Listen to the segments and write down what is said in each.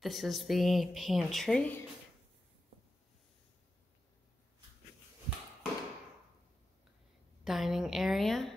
This is the pantry. Dining area.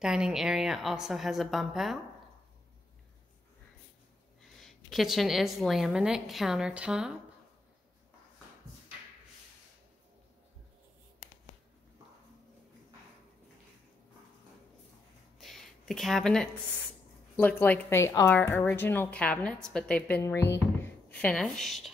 Dining area also has a bump out. Kitchen is laminate countertop. The cabinets look like they are original cabinets, but they've been refinished.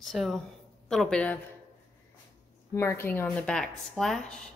So a little bit of marking on the backsplash.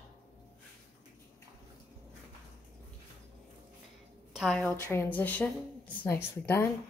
Tile transition, it's nicely done.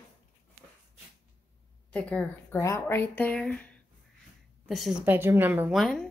Thicker grout right there. This is bedroom number one,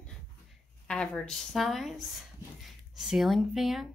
average size, ceiling fan.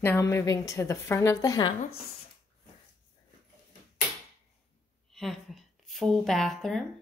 Now moving to the front of the house. Have a full bathroom.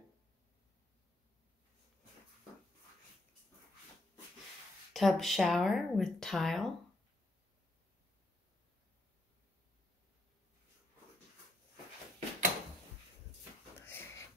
Tub shower with tile.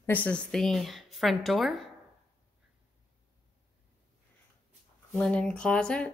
This is the front door. Linen closet.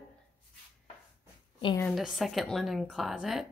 And a second linen closet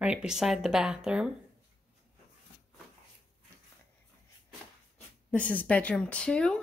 right beside the bathroom. This is bedroom two.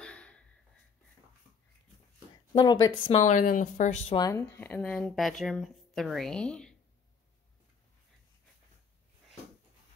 A little bit smaller than the first one. And then bedroom three.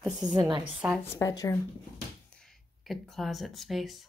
This is a nice size bedroom. Good closet space.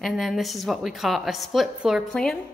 And then this is what we call a split floor plan.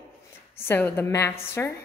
So the master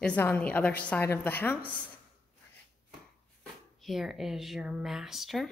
is on the other side of the house. Here is your master.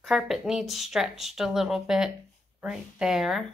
Carpet needs stretched a little bit right there.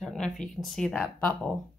Don't know if you can see that bubble.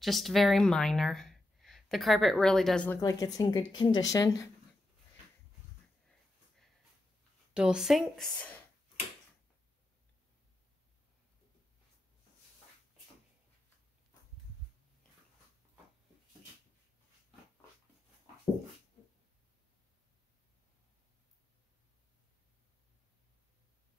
Just very minor. The carpet really does look like it's in good condition. Dual sinks.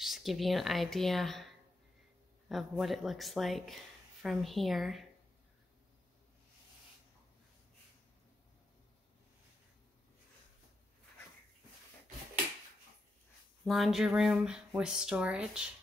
Just give you an idea of what it looks like from here. Laundry room with storage.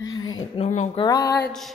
All right, normal garage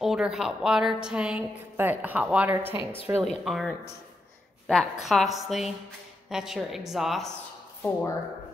older hot water tank, but hot water tanks really aren't that costly. That's your exhaust for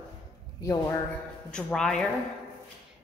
your dryer.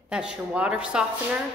That's your water softener.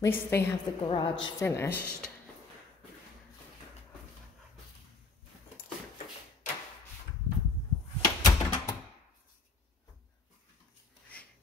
At least they have the garage finished.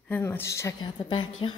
And let's check out the backyard.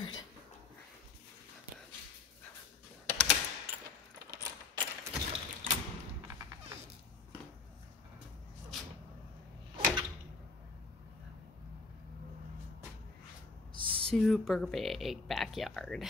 Super big backyard.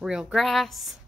Real grass.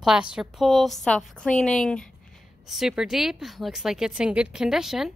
Plaster pool, self-cleaning, super deep. Looks like it's in good condition.